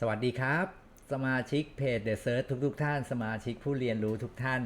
สวัสดีครับ สมาชิกเพจ The Search ทุกทท่าน สมาชิกผู้เรียนรู้ทุกท่าน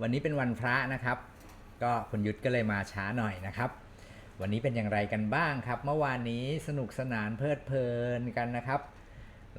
วันนี้เป็นวันพระนะครับ ก็คุณยุทธก็เลยมาช้าหน่อยนะครับ วันนี้เป็นอย่างไรกันบ้างครับ เมื่อวานนี้สนุกสนานเพลิดเพลินกันนะครับ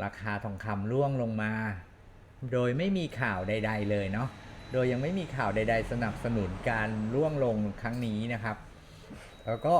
ราคาทองคำร่วงลงมา โดยไม่มีข่าวใด ๆ เลยเนาะโดยยังไม่มีข่าวใด ๆ สนับสนุนการร่วงลงครั้งนี้นะครับ แล้วก็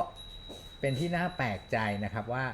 เป็นที่น่าแปลกใจนะครับว่า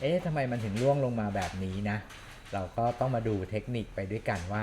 เอ๊ะทำไมมันถึงร่วงลงมาแบบนี้นะ เราก็ต้องมาดูเทคนิคไปด้วยกันว่า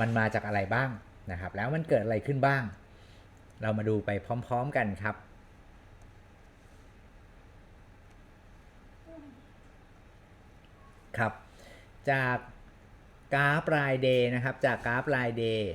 มันมาจากอะไรบ้างนะครับ แล้วมันเกิดอะไรขึ้นบ้าง เรามาดูไปพร้อม ๆ กันครับครับ จากกราฟรายเดย์นะครับ จากกราฟรายเดย์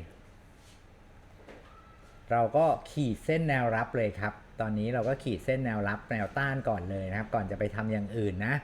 เราก็ขีดเส้นแนวรับเลยครับ ตอนนี้เราก็ขีดเส้นแนวรับแนวต้านก่อนเลยนะครับ ก่อนจะไปทำอย่างอื่นนะ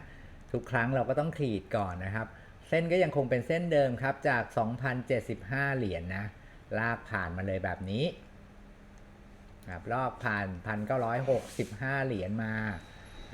ทุกครั้งเราก็ต้องขีดก่อนนะครับ เส้นก็ยังคงเป็นเส้นเดิมครับ จาก 2,075 เหรียญนนะลากผ่านมาเลยแบบนี้ครับลอกผ่าน 1,965 เหรียญมา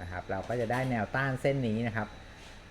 นะครับ เราก็จะได้แนวต้านเส้นนี้นะครับ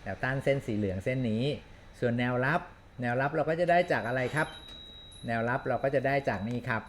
แนวต้านเส้นสีเหลืองเส้นนี้ ส่วนแนวรับ แนวรับเราก็จะได้จากอะไรครับ แนวรับเราก็จะได้จากนี่ครับ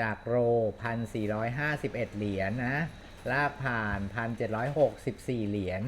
จากโรพันสี่ร้อยห้าสิบเอ็ดเหรียญนะ ลากผ่านพันเจ็ดร้อยหกสิบสี่เหรียญ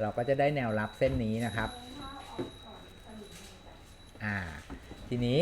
เราก็จะได้แนวรับเส้นนี้นะครับ อ่า ทีนี้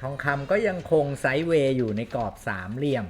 ทองคำก็ยังคงไซด์เวย์อยู่ในกรอบสามเหลี่ยม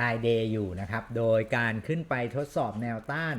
รายเดย์อยู่นะครับ โดยการขึ้นไปทดสอบแนวต้าน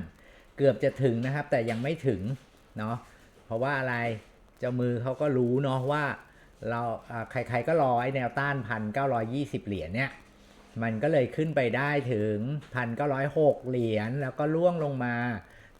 เกือบจะถึงนะครับ แต่ยังไม่ถึง เนาะ เพราะว่าอะไรเจ้ามือเขาก็รู้เนาะว่าเราใครๆก็รอไอ้แนวต้านพันเก้าร้อยี่สิบเหรียญเนี่ย มันก็เลยขึ้นไปได้ถึง 1,906 เหรียญแล้วก็ล่วงลงมา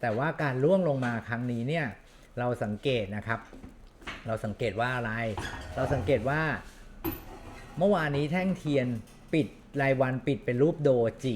แต่ว่าการล่วงลงมาครั้งนี้เนี่ยเราสังเกตนะครับ เราสังเกตว่าอะไร เราสังเกตว่า เมื่อวานนี้แท่งเทียนปิดรายวันปิดเป็นรูปโดจิ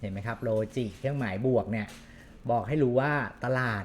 เห็นไหมครับโดจิเครื่องหมายบวกเนี่ยบอกให้รู้ว่าตลาด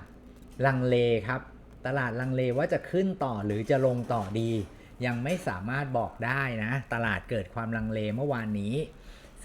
ลังเลครับ ตลาดลังเลว่าจะขึ้นต่อหรือจะลงต่อดี ยังไม่สามารถบอกได้นะ ตลาดเกิดความลังเลเมื่อวานนี้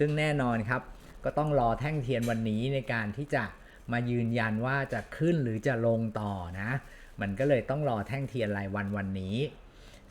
ซึ่งแน่นอนครับ ก็ต้องรอแท่งเทียนวันนี้ในการที่จะมายืนยันว่าจะขึ้นหรือจะลงต่อนะ มันก็เลยต้องรอแท่งเทียนรายวันวันนี้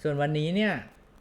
ส่วนวันนี้เนี่ย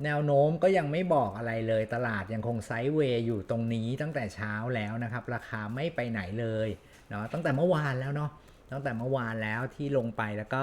แนวโน้มก็ยังไม่บอกอะไรเลยตลาดยังคงไซด์เวย์อยู่ตรงนี้ตั้งแต่เช้าแล้วนะครับ ราคาไม่ไปไหนเลยเนาะตั้งแต่เมื่อวานแล้วเนาะตั้งแต่เมื่อวานแล้วที่ลงไปแล้วก็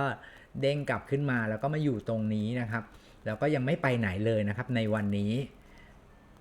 เด้งกลับขึ้นมาแล้วก็มาอยู่ตรงนี้นะครับ แล้วก็ยังไม่ไปไหนเลยนะครับในวันนี้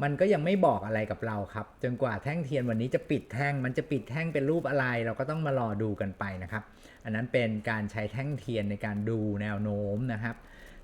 มันก็ยังไม่บอกอะไรกับเราครับ จนกว่าแท่งเทียนวันนี้จะปิดแท่ง มันจะปิดแท่งเป็นรูปอะไร เราก็ต้องมารอดูกันไปนะครับ อันนั้นเป็นการใช้แท่งเทียนในการดูแนวโน้มนะครับ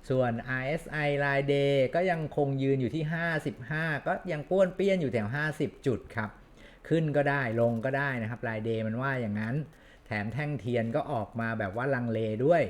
ส่วน RSI รายเดย์ก็ยังคงยืนอยู่ที่ 55 ก็ยังป้วนเปี้ยนอยู่แถว 50 จุดครับ ขึ้นก็ได้ลงก็ได้นะครับรายเดย์มันว่าอย่างนั้น แถมแท่งเทียนก็ออกมาแบบว่าลังเลด้วย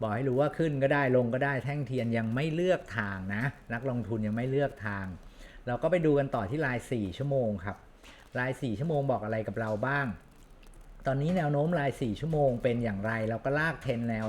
บอกให้รู้ว่าขึ้นก็ได้ลงก็ได้แท่งเทียนยังไม่เลือกทางนะ นักลงทุนยังไม่เลือกทาง เราก็ไปดูกันต่อที่ราย4ชั่วโมงครับราย4ชั่วโมงบอกอะไรกับเราบ้าง ตอนนี้แนวโน้มราย4ชั่วโมงเป็นอย่างไร เราก็ลากเทรนแนว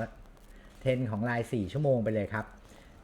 เทรนของราย4ชั่วโมงไปเลยครับ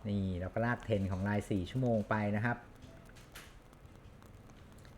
นี่เราก็ลากเทรนของราย4ชั่วโมงไปนะครับ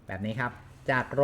แบบนี้ครับ จากโร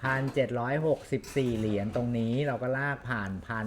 พันเจ็ดร้อยหกสิบสี่เหรียญตรงนี้เราก็ลากผ่านพัน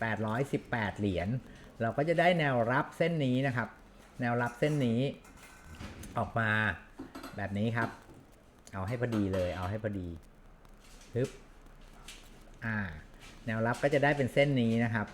แปดร้อยสิบแปดเหรียญเราก็จะได้แนวรับเส้นนี้นะครับ แนวรับเส้นนี้ออกมา แบบนี้ครับ เอาให้พอดีเลยเอาให้พอดีฮึบอ่า แนวรับก็จะได้เป็นเส้นนี้นะครับ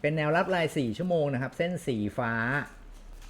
เป็นแนวรับราย 4 ชั่วโมงนะครับ เส้นสีฟ้า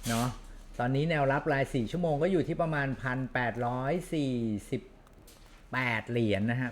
เนาะตอนนี้แนวรับราย 4 ชั่วโมงก็อยู่ที่ประมาณ 1,848 เหรียญนะฮะ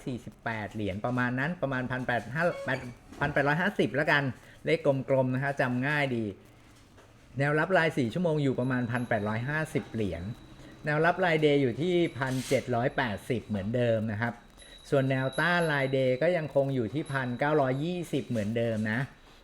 1,848 เหรียญประมาณนั้นประมาณ 1,850แล้วกัน เลขกลมๆนะฮะจำง่ายดี แนวรับราย 4 ชั่วโมงอยู่ประมาณ 1,850 เหรียญ แนวรับรายเดย์อยู่ที่ 1,780 เหมือนเดิมนะครับ ส่วนแนวต้านรายเดย์ก็ยังคงอยู่ที่ 1,920 เหมือนเดิมนะ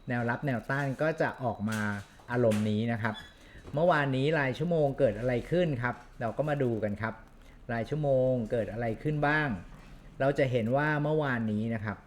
แนวรับแนวต้านก็จะออกมาอารมณ์นี้นะครับ เมื่อวานนี้รายชั่วโมงเกิดอะไรขึ้นครับ เราก็มาดูกันครับ รายชั่วโมงเกิดอะไรขึ้นบ้าง เราจะเห็นว่าเมื่อวานนี้นะครับ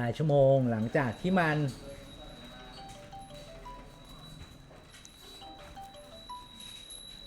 รายชั่วโมงหลังจากที่มัน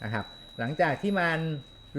นะครับ หลังจากที่มัน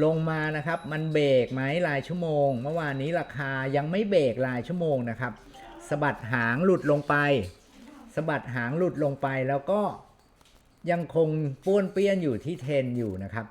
ลงมานะครับ มันเบรกไหมรายชั่วโมง เมื่อวานนี้ราคายังไม่เบรกรายชั่วโมงนะครับสะบัดหางหลุดลงไปสะบัดหางหลุดลงไปแล้วก็ยังคงป้วนเปี้ยนอยู่ที่เทนอยู่นะครับ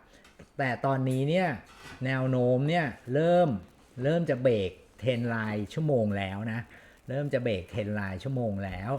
แต่ตอนนี้เนี่ยแนวโน้มเนี่ยเริ่มเริ่มจะเบรกเทนไลน์ชั่วโมงแล้วนะ เริ่มจะเบรกเทนไลน์ชั่วโมงแล้ว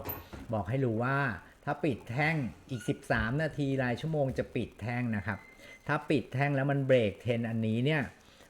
บอกให้รู้ว่า ถ้าปิดแท่งอีก 13 นาทีรายชั่วโมงจะปิดแท่งนะครับ ถ้าปิดแท่งแล้วมันเบรกเทนอันนี้เนี่ย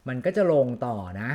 มันก็จะลงต่อนะ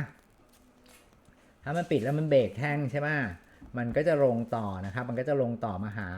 ถ้ามันปิดแล้วมันเบรกแท่งใช่ไหมมันก็จะลงต่อนะครับ มันก็จะลงต่อมาหา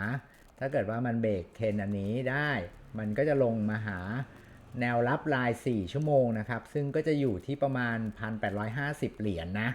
ถ้าเกิดว่ามันเบรกเทนอันนี้ได้ มันก็จะลงมาหาแนวรับลาย 4 ชั่วโมงนะครับ ซึ่งก็จะอยู่ที่ประมาณ 1,850 เหรียญนนะ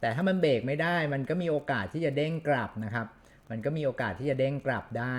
แต่ถ้ามันเบรกไม่ได้ มันก็มีโอกาสที่จะเด้งกลับนะครับ มันก็มีโอกาสที่จะเด้งกลับได้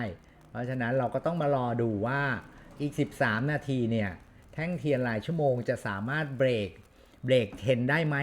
เพราะฉะนั้นเราก็ต้องมารอดูว่าอีก 13 นาทีเนี่ย แท่งเทียนรายชั่วโมงจะสามารถเบรกเบรกเทนได้ไหม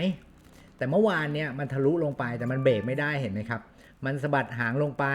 แต่เมื่อวานเนี่ยมันทะลุลงไปแต่มันเบรกไม่ได้เห็นไหมครับ มันสะบัดหางลงไป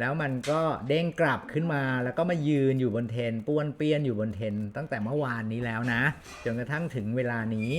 แล้วมันก็เด้งกลับขึ้นมา แล้วก็มายืนอยู่บนเทนป้วนเปี้ยนอยู่บนเทน ตั้งแต่เมื่อวานนี้แล้วนะจนกระทั่งถึงเวลานี้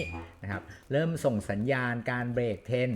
นะครับ เริ่มส่งสัญญาณการเบรกเทน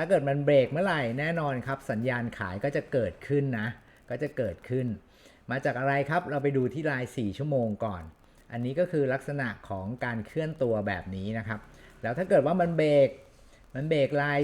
ถ้าเกิดมันเบรกเมื่อไหร่แน่นอนครับ สัญญาณขายก็จะเกิดขึ้นนะ ก็จะเกิดขึ้น มาจากอะไรครับ เราไปดูที่ลาย 4 ชั่วโมงก่อน อันนี้ก็คือลักษณะของการเคลื่อนตัวแบบนี้นะครับ แล้วถ้าเกิดว่ามันเบรก มันเบรกลาย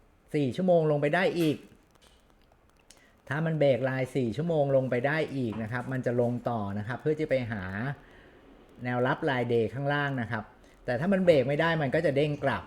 4 ชั่วโมงลงไปได้อีก ถ้ามันเบรกลาย 4 ชั่วโมงลงไปได้อีกนะครับ มันจะลงต่อนะครับ เพื่อจะไปหาแนวรับลายเดย์ข้างล่างนะครับ แต่ถ้ามันเบรกไม่ได้มันก็จะเด้งกลับ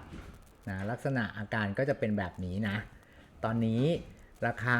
นะลักษณะอาการก็จะเป็นแบบนี้นะ ตอนนี้ราคา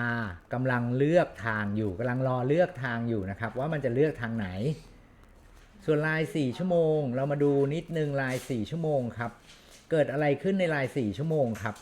กำลังเลือกทางอยู่กำลังรอเลือกทางอยู่นะครับ ว่ามันจะเลือกทางไหน ส่วนลาย 4 ชั่วโมง เรามาดูนิดนึงลาย 4 ชั่วโมงครับ เกิดอะไรขึ้นในลาย 4 ชั่วโมงครับ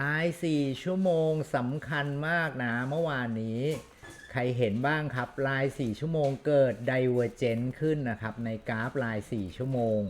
ลาย 4 ชั่วโมงสำคัญมากนะเมื่อวานนี้ ใครเห็นบ้างครับลาย 4 ชั่วโมงเกิด divergent ขึ้นนะครับในกราฟลาย 4 ชั่วโมง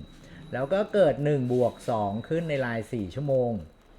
แล้วก็เกิด1บวก2ขึ้นในลาย 4 ชั่วโมง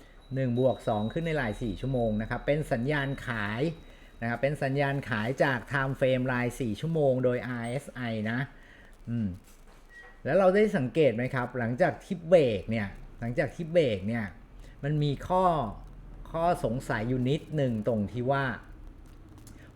1บวก2ขึ้นในลาย 4 ชั่วโมงนะครับ เป็นสัญญาณขายนะครับ เป็นสัญญาณขายจาก time frame ลาย 4 ชั่วโมงโดย RSI นะ อืม แล้วเราได้สังเกตไหมครับ หลังจากที่เบรกเนี่ย หลังจากที่เบรกเนี่ย มันมีข้อข้อสงสัยอยู่นิดหนึ่งตรงที่ว่า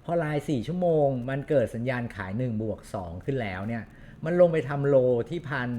พอลาย 4 ชั่วโมง มันเกิดสัญญาณขาย 1 บวก 2 ขึ้นแล้วเนี่ย มันลงไปทำโลที่พัน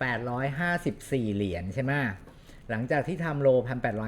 854 เหรียญใช่ไหมหลังจากที่ทำโล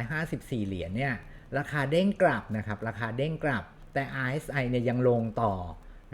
1,854 เหรียญเนี่ยราคาเด้งกลับนะครับ ราคาเด้งกลับ แต่ RSI เนี่ยยังลงต่อ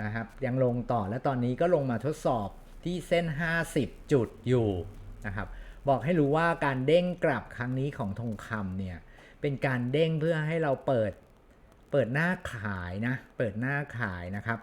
นะครับ ยังลงต่อและตอนนี้ก็ลงมาทดสอบที่เส้น 50 จุดอยู่นะครับ บอกให้รู้ว่าการเด้งกลับครั้งนี้ของทองคำเนี่ยเป็นการเด้งเพื่อให้เราเปิดเปิดหน้าขายนะ เปิดหน้าขายนะครับ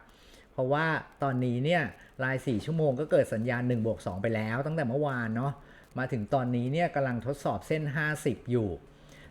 เพราะว่าตอนนี้เนี่ย ราย 4 ชั่วโมงก็เกิดสัญญาณ1บวก2ไปแล้ว ตั้งแต่เมื่อวานเนาะมาถึงตอนนี้เนี่ยกำลังทดสอบเส้น 50 อยู่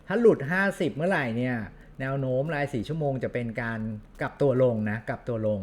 ถ้าหลุด 50 เมื่อไหร่เนี่ยแนวโน้มราย4ชั่วโมงจะเป็นการกลับตัวลงนะกลับตัวลง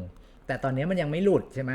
แต่ตอนนี้มันยังไม่หลุดใช่ไหม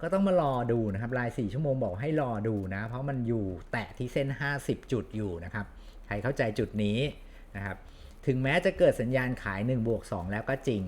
ก็ต้องมารอดูนะครับราย4ชั่วโมงบอกให้รอดูนะ เพราะมันอยู่แตะที่เส้น 50 จุดอยู่นะครับใครเข้าใจจุดนี้นะครับถึงแม้จะเกิดสัญญาณขาย1บวก2แล้วก็จริง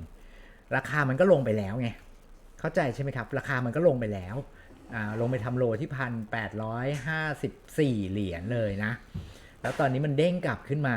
ราคามันก็ลงไปแล้วไง เข้าใจใช่ไหมครับ ราคามันก็ลงไปแล้วลงไปทำโลที่พันแปดร้อยห้าสิบสี่เหรียญเลยนะ แล้วตอนนี้มันเด้งกลับขึ้นมา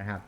นะครับ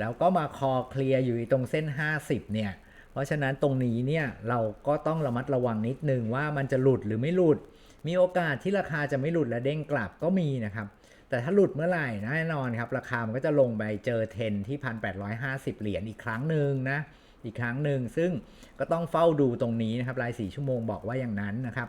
แล้วก็มาคอเคลียร์อยู่ตรงเส้น 50 เนี่ย เพราะฉะนั้นตรงนี้เนี่ยเราก็ต้องระมัดระวังนิดนึงว่ามันจะหลุดหรือไม่หลุด มีโอกาสที่ราคาจะไม่หลุดและเด้งกลับก็มีนะครับ แต่ถ้าหลุดเมื่อไหร่แน่นอนครับ ราคามันก็จะลงไปเจอเทนที่ 1,850 เหรียญอีกครั้งหนึ่งนะ อีกครั้งหนึ่งซึ่งก็ต้องเฝ้าดูตรงนี้นะครับราย 4 ชั่วโมงบอกว่าอย่างนั้นนะครับ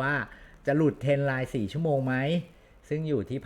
ว่าจะหลุดเทรนไลน์4ชั่วโมงไหมซึ่งอยู่ที่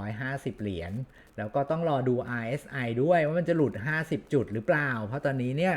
1,850 เหรียญ แล้วก็ต้องรอดู RSI ด้วยว่ามันจะหลุด 50 จุดหรือเปล่า เพราะตอนนี้เนี่ย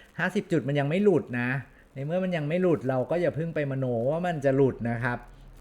50 จุดมันยังไม่หลุดนะ ในเมื่อมันยังไม่หลุดเราก็อย่าเพิ่งไปมโนว่ามันจะหลุดนะครับ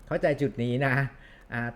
เข้าใจจุดนี้นะ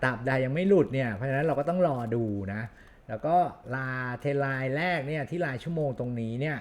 ตราบใดยังไม่หลุดเนี่ย เพราะฉะนั้นเราก็ต้องรอดูนะ แล้วก็ลาเทนไลน์แรกเนี่ยที่ลายชั่วโมงตรงนี้เนี่ย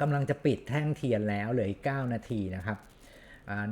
กำลังจะปิดแท่งเทียนแล้วเหลืออีก9นาทีนะครับ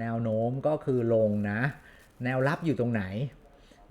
แนวโน้มก็คือลงนะ แนวรับอยู่ตรงไหน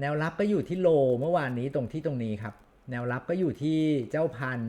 แนวรับก็อยู่ที่โลเมื่อวานนี้ตรงที่ตรงนี้ครับ แนวรับก็อยู่ที่เจ้าพัน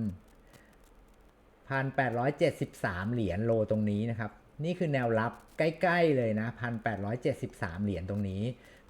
พันแปดร้อยเจ็ดสิบสามเหรียญโลตรงนี้นะครับ นี่คือแนวรับใกล้ๆเลยนะพันแปดร้อยเจ็ดสิบสามเหรียญตรงนี้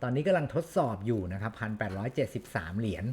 ตอนนี้กำลังทดสอบอยู่นะครับพันแปดร้อยเจ็ดสิบสามเหรียญ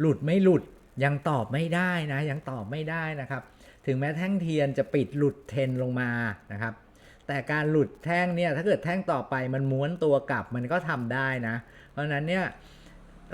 หลุดไม่หลุดยังตอบไม่ได้นะ ยังตอบไม่ได้นะครับ ถึงแม้แท่งเทียนจะปิดหลุดเทนลงมานะครับ แต่การหลุดแท่งเนี่ยถ้าเกิดแท่งต่อไปมันม้วนตัวกลับมันก็ทำได้นะ เพราะฉะนั้นเนี่ย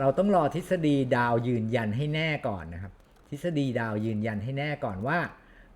เราต้องรอทฤษฎีดาวยืนยันให้แน่ก่อนนะครับ ทฤษฎีดาวยืนยันให้แน่ก่อนว่า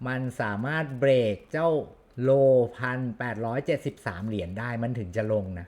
มันสามารถเบรกเจ้าโลพันแปดร้อยเจ็ดสิบสามเหรียญได้มันถึงจะลงนะ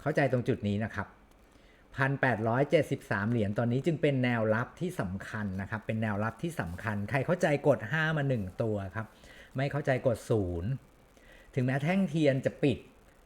เข้าใจตรงจุดนี้นะครับ 1,873 เหรียญตอนนี้จึงเป็นแนวรับที่สำคัญนะครับ เป็นแนวรับที่สำคัญ ใครเข้าใจกด 5 มา 1 ตัวครับ ไม่เข้าใจกด 0 ถึงแม้แท่งเทียนจะปิด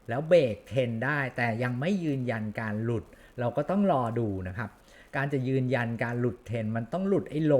แล้วเบรกเทรนได้ แต่ยังไม่ยืนยันการหลุด เราก็ต้องรอดูนะครับ การจะยืนยันการหลุดเทรนมันต้องหลุดไอ้โล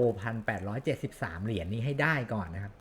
1,873 เหรียญนี้ให้ได้ก่อนนะครับ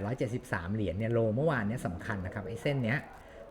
1,873 เหรียญเนี่ยโลเมื่อวานเนี้ยสำคัญนะครับไอ้เส้นเนี้ย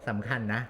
สำคัญนะ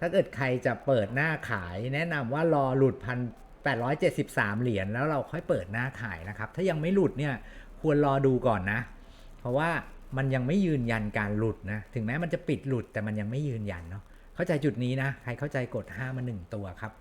ถ้าเกิดใครจะเปิดหน้าขาย แนะนำว่ารอหลุดพันแปดร้อยเจ็ดสิบสามเหรียญแล้วเราค่อยเปิดหน้าขายนะครับ ถ้ายังไม่หลุดเนี่ยควรรอดูก่อนนะ เพราะว่ามันยังไม่ยืนยันการหลุดนะ ถึงแม้มันจะปิดหลุดแต่มันยังไม่ยืนยันเนาะ เข้าใจจุดนี้นะ ใครเข้าใจกด 5 มา 1 ตัวครับ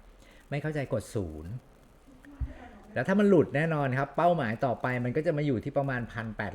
ไม่เข้าใจกด 0 แล้วถ้ามันหลุดแน่นอนครับ เป้าหมายต่อไปมันก็จะมาอยู่ที่ประมาณ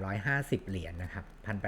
1,850 เหรียญนะครับ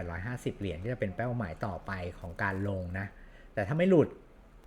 1,850 เหรียญที่จะเป็นเป้าหมายต่อไปของการลงนะ แต่ถ้าไม่หลุด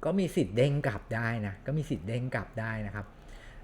ก็มีสิทธิ์เด้งกลับได้นะ ก็มีสิทธิ์เด้งกลับได้นะครับ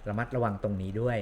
ระมัดระวังตรงนี้ด้วย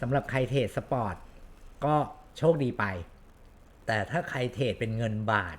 สำหรับใครเทรดสปอร์ตก็โชคดีไป แต่ถ้าใครเทรดเป็นเงินบาท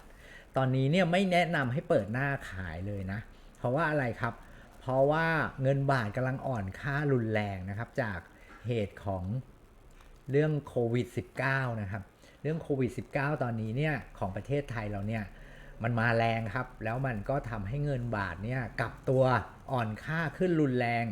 ตอนนี้เนี่ยไม่แนะนำให้เปิดหน้าขายเลยนะ เพราะว่าอะไรครับ เพราะว่าเงินบาทกำลังอ่อนค่ารุนแรงนะครับ จากเหตุของเรื่องโควิด -19 นะครับ เรื่องโควิด -19 ตอนนี้เนี่ยของประเทศไทยเราเนี่ย มันมาแรงครับ แล้วมันก็ทำให้เงินบาทเนี่ยกลับตัวอ่อนค่าขึ้นรุนแรง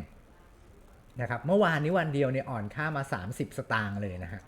นะครับเมื่อวานนี้วันเดียวเนี่ยอ่อนค่ามา 30 สตางค์เลยนะฮะ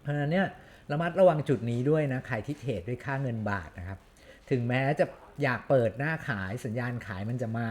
เพราะฉะนั้นเนี่ยระมัดระวังจุดนี้ด้วยนะใครที่เทรดด้วยค่าเงินบาทนะครับ ถึงแม้จะอยากเปิดหน้าขายสัญญาณขายมันจะมา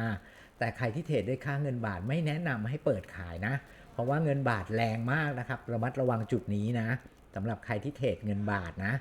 แต่ใครที่เทรดด้วยค่าเงินบาทไม่แนะนำให้เปิดขายนะ เพราะว่าเงินบาทแรงมากนะครับ ระมัดระวังจุดนี้นะสำหรับใครที่เทรดเงินบาทนะ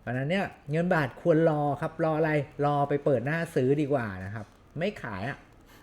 เพราะนั้นเนี่ยเงินบาทควรรอครับรออะไรรอไปเปิดหน้าซื้อดีกว่านะครับ ไม่ขายอะ่ะ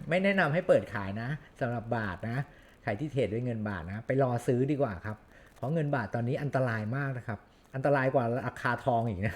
ไม่แนะนำให้เปิดขายนะสำหรับบาทนะใครที่เทรดด้วยเงินบาทนะไปรอซื้อดีกว่าครับเพราะเงินบาทตอนนี้อันตรายมากนะครับ อันตรายกว่าราคาทองอีกนะ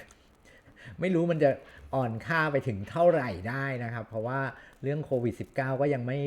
ไม่รู้มันจะอ่อนค่าไปถึงเท่าไหร่ได้นะครับ เพราะว่าเรื่องโควิด -19 ก็ยังไม่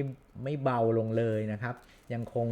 ไม่เบาลงเลยนะครับ ยังคง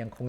ยังคง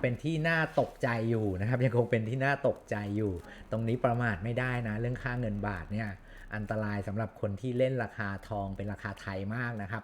เป็นที่น่าตกใจอยู่นะครับ ยังคงเป็นที่น่าตกใจอยู่ ตรงนี้ประมาทไม่ได้นะ เรื่องค่าเงินบาทเนี่ยอันตรายสำหรับคนที่เล่นราคาทองเป็นราคาไทยมากนะครับ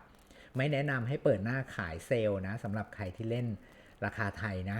ไม่แนะนำให้เปิดหน้าขายเซลล์นะสำหรับใครที่เล่นราคาไทยนะ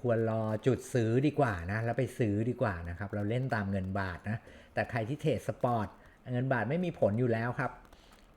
ควรรอจุดซื้อดีกว่านะแล้วไปซื้อดีกว่านะครับ เราเล่นตามเงินบาทนะแต่ใครที่เทรดสปอร์ตเงินบาทไม่มีผลอยู่แล้วครับ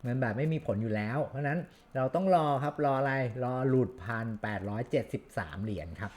เงินบาทไม่มีผลอยู่แล้ว เพราะฉะนั้นเราต้องรอครับรออะไรรอหลุดพันแปดร้อยเจ็ดสิบสามเหรียญครับ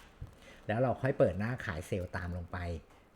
แล้วเราค่อยเปิดหน้าขายเซลล์ตามลงไป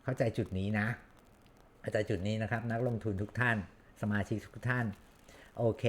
เข้าใจจุดนี้นะเข้าใจจุดนี้นะครับ นักลงทุนทุกท่าน สมาชิกทุกท่าน โอเค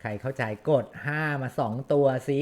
ใครเข้าใจกด 5 มา 2 ตัวสิ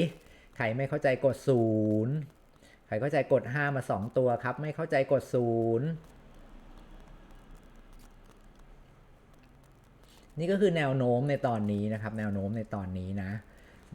ใครไม่เข้าใจกด 0 ใครเข้าใจกด 5 มา 2 ตัวครับ ไม่เข้าใจกด 0 นี่ก็คือแนวโน้มในตอนนี้นะครับ แนวโน้มในตอนนี้นะ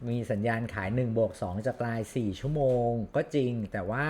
มีสัญญาณขาย1บวก2จากลาย 4 ชั่วโมงก็จริง แต่ว่า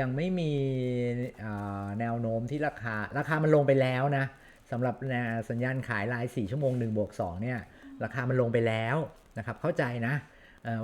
ยังไม่มีแนวโน้มที่ราคา ราคามันลงไปแล้วนะสำหรับแนวสัญญาณขายลาย 4 ชั่วโมง1บวก2เนี่ย ราคามันลงไปแล้วนะครับ เข้าใจนะ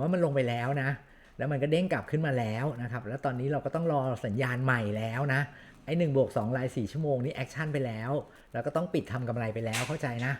ว่ามันลงไปแล้วนะ แล้วมันก็เด้งกลับขึ้นมาแล้วนะครับ แล้วตอนนี้เราก็ต้องรอสัญญาณใหม่แล้วนะ ไอ้หนึ่งบวกสองลายสี่ชั่วโมงนี้แอคชั่นไปแล้ว แล้วก็ต้องปิดทำกำไรไปแล้วเข้าใจนะ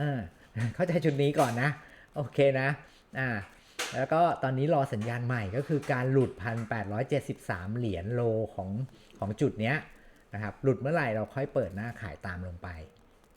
ออเข้าใจจุดนี้ก่อนนะ โอเคนะอ่าแล้วก็ตอนนี้รอสัญญาณใหม่ก็คือการหลุด 1,873 เหรียญโลของของจุดเนี้ยนะครับหลุดเมื่อไหร่เราค่อยเปิดหน้าขายตามลงไป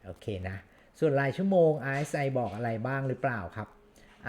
โอเคนะ ส่วนรายชั่วโมง RSI บอกอะไรบ้างหรือเปล่าครับ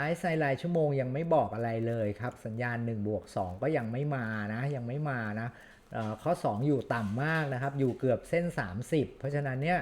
RSI รายชั่วโมงยังไม่บอกอะไรเลยครับ สัญญาณ1บวก2ก็ยังไม่มานะยังไม่มานะเอ่อข้อ 2 อยู่ต่ำมากนะครับ อยู่เกือบเส้น 30 เพราะฉะนั้นเนี่ย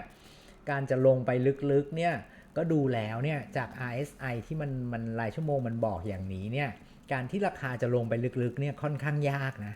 การจะลงไปลึกๆเนี่ย ก็ดูแล้วเนี่ยจาก RSI ที่มันมันรายชั่วโมงมันบอกอย่างนี้เนี่ยการที่ราคาจะลงไปลึกๆเนี่ยค่อนข้างยากนะ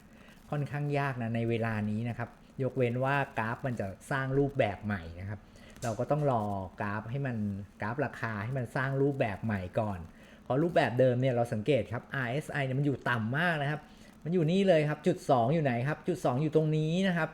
ค่อนข้างยากนะในเวลานี้นะครับยกเว้นว่ากราฟมันจะสร้างรูปแบบใหม่นะครับ เราก็ต้องรอกราฟให้มันกราฟราคาให้มันสร้างรูปแบบใหม่ก่อน เพราะรูปแบบเดิมเนี่ยเราสังเกตครับ RSI เนี่ยมันอยู่ต่ำมากนะครับ มันอยู่นี่เลยครับจุด 2 อยู่ไหนครับ จุด 2 อยู่ตรงนี้นะครับ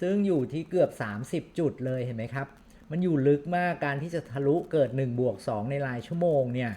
ซึ่งอยู่ที่เกือบ 30 จุดเลยเห็นไหมครับ มันอยู่ลึกมากการที่จะทะลุเกิด1บวก2ในรายชั่วโมงเนี่ย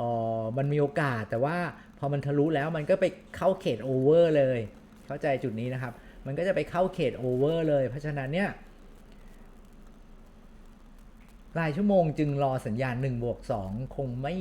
ออมันมีโอกาสแต่ว่าพอมันทะลุแล้วมันก็ไปเข้าเขตโอเวอร์เลย เข้าใจจุดนี้นะครับ มันก็จะไปเข้าเขตโอเวอร์เลย เพราะฉะนั้นเนี่ยรายชั่วโมงจึงรอสัญญาณ1บวก2คงไม่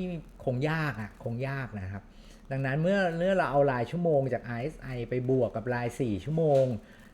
คงยากอะ่ะคงยากนะครับ ดังนั้นเมื่อเมื่อเราเอารายชั่วโมงจาก RSI ไปบวกกับราย 4 ชั่วโมง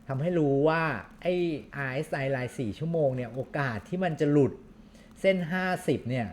ทำให้รู้ว่า ไอ้ RSI ราย 4 ชั่วโมงเนี่ย โอกาสที่มันจะหลุดเส้น 50 เนี่ย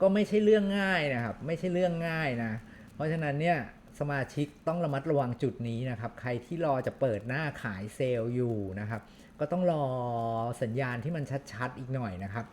ก็ไม่ใช่เรื่องง่ายนะครับ ไม่ใช่เรื่องง่ายนะ เพราะฉะนั้นเนี่ย สมาชิกต้องระมัดระวังจุดนี้นะครับ ใครที่รอจะเปิดหน้าขายเซลล์อยู่นะครับ ก็ต้องรอสัญญาณที่มันชัดๆ อีกหน่อยนะครับ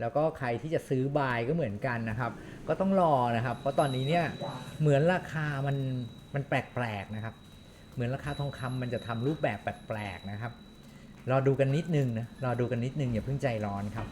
แล้วก็ใครที่จะซื้อบายก็เหมือนกันนะครับ ก็ต้องรอนะครับ เพราะตอนนี้เนี่ย เหมือนราคามันมันแปลกๆนะครับ เหมือนราคาทองคำมันจะทำรูปแบบแปลกๆนะครับ รอดูกันนิดนึงนะ รอดูกันนิดนึงอย่าเพิ่งใจร้อนครับ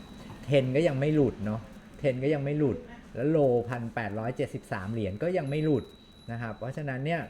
เทนก็ยังไม่หลุดเนาะ เทนก็ยังไม่หลุด แล้วโลพันแปดร้อยเจ็ดสิบสามเหรียญก็ยังไม่หลุดนะครับ เพราะฉะนั้นเนี่ย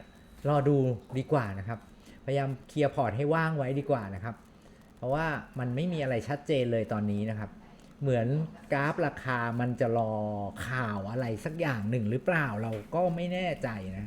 รอดูดีกว่านะครับ พยายามเคลียร์พอร์ตให้ว่างไว้ดีกว่านะครับ เพราะว่ามันไม่มีอะไรชัดเจนเลยตอนนี้นะครับ เหมือนกราฟราคามันจะรอข่าวอะไรสักอย่างหนึ่งหรือเปล่าเราก็ไม่แน่ใจนะ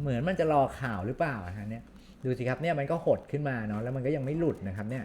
เหมือนมันจะรอข่าวหรือเปล่าฮะเนี่ยดูสิครับเนี่ยมันก็หดขึ้นมาเนาะแล้วมันก็ยังไม่หลุดนะครับเนี่ย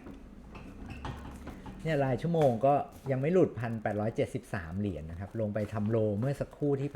เนี่ยรายชั่วโมงก็ยังไม่หลุด 1,873 เหรียญนะครับ ลงไปทำโลเมื่อสักครู่ที่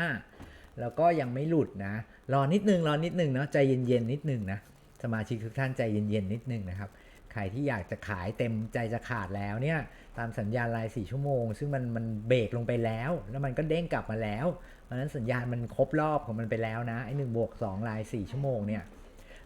1,873.5 แล้วก็ยังไม่หลุดนะ รอนิดนึง รอนิดนึงเนาะใจเย็นๆ นิดนึงนะ สมาชิกทุกท่านใจเย็นๆ นิดนึงนะครับ ใครที่อยากจะขายเต็มใจจะขาดแล้วเนี่ยตามสัญญาณราย4ชั่วโมง ซึ่งมันมันเบรกลงไปแล้ว แล้วมันก็เด้งกลับมาแล้วเพราะฉะนั้นสัญญาณมันครบรอบของมันไปแล้วนะไอ้หนึ่งบวกสองราย4ชั่วโมงเนี่ย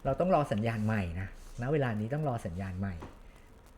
เราต้องรอสัญญาณใหม่นะณเวลานี้ต้องรอสัญญาณใหม่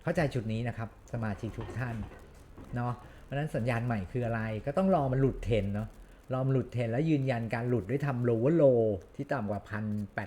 เข้าใจจุดนี้นะครับสมาชิกทุกท่านเนาะเพราะฉะนั้นสัญญาณใหม่คืออะไรก็ต้องรอมันหลุดเทรนเนาะรอมันหลุดเทรนแล้วยืนยันการหลุดด้วยทำโลว์โลที่ต่ำกว่า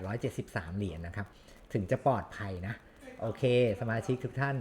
1,873 เหรียญนะครับถึงจะปลอดภัยนะ โอเค สมาชิกทุกท่าน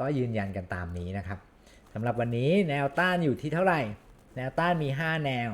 ก็ยืนยันกันตามนี้นะครับสำหรับวันนี้แนวต้านอยู่ที่เท่าไหร่ แนวต้านมี 5 แนว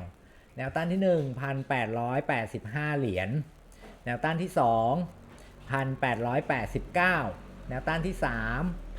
แนวต้านที่ 1,885 เหรียญ แนวต้านที่2 1,889 แนวต้านที่3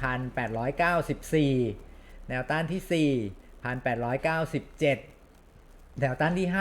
1,894 แนวต้านที่4 1,897 แนวต้านที่5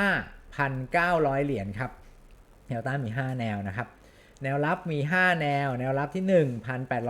1,900 เหรียญครับ แนวต้านมี 5 แนวนะครับ แนวรับมี 5 แนว แนวรับที่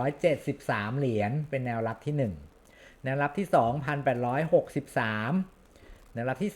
1,873 เหรียญ เป็นแนวรับที่ 1 แนวรับที่ 2,863 แนวรับที่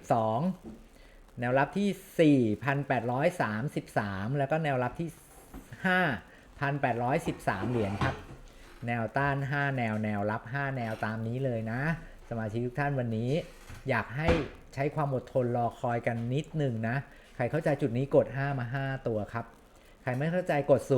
3,852 แนวรับที่ 4,833 แล้วก็แนวรับที่ 5,813 เหรียญครับ แนวต้าน 5 แนว แนวรับ 5 แนวตามนี้เลยนะ สมาชิกทุกท่านวันนี้ อยากให้ใช้ความอดทนรอคอยกันนิดหนึ่งนะ รเข้าใจจุดนี้กด 5 มา 5 ตัวครับ ใครไม่เข้าใจกด 0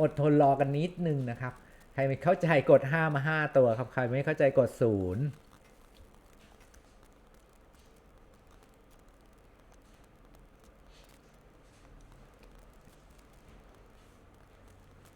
อดทนรอกันนิดนึงนะครับ ใครไม่เข้าใจกด 5 มา 5 ตัวครับ ใครไม่เข้าใจกด 0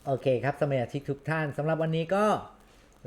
โอเคครับสมาชิกทุกท่านสำหรับวันนี้ก็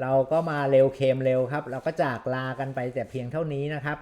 เราก็มาเร็วเคมเร็วครับ เราก็จากลากันไปแต่เพียงเท่านี้นะครับ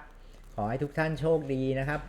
ขอให้ทุกท่านโชคดีนะครับ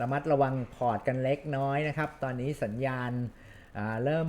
ระมัดระวังพอร์ตกันเล็กน้อยนะครับ ตอนนี้สัญญาณาเริ่ม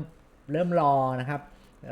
เริ่มรอนะครับ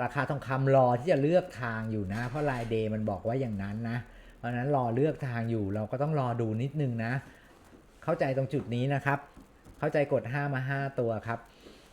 ราคาทองคำรอที่จะเลือกทางอยู่นะ เพราะรายเดย์มันบอกว่าอย่างนั้นนะ เพราะฉะนั้นรอเลือกทางอยู่เราก็ต้องรอดูนิดนึงนะ เข้าใจตรงจุดนี้นะครับ เข้าใจกด 5 มา 5 ตัวครับ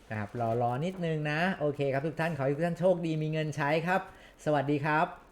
นะครับรอรอนิดนึงนะ โอเคครับทุกท่านขอให้ทุกท่านโชคดีมีเงินใช้ครับ สวัสดีครับ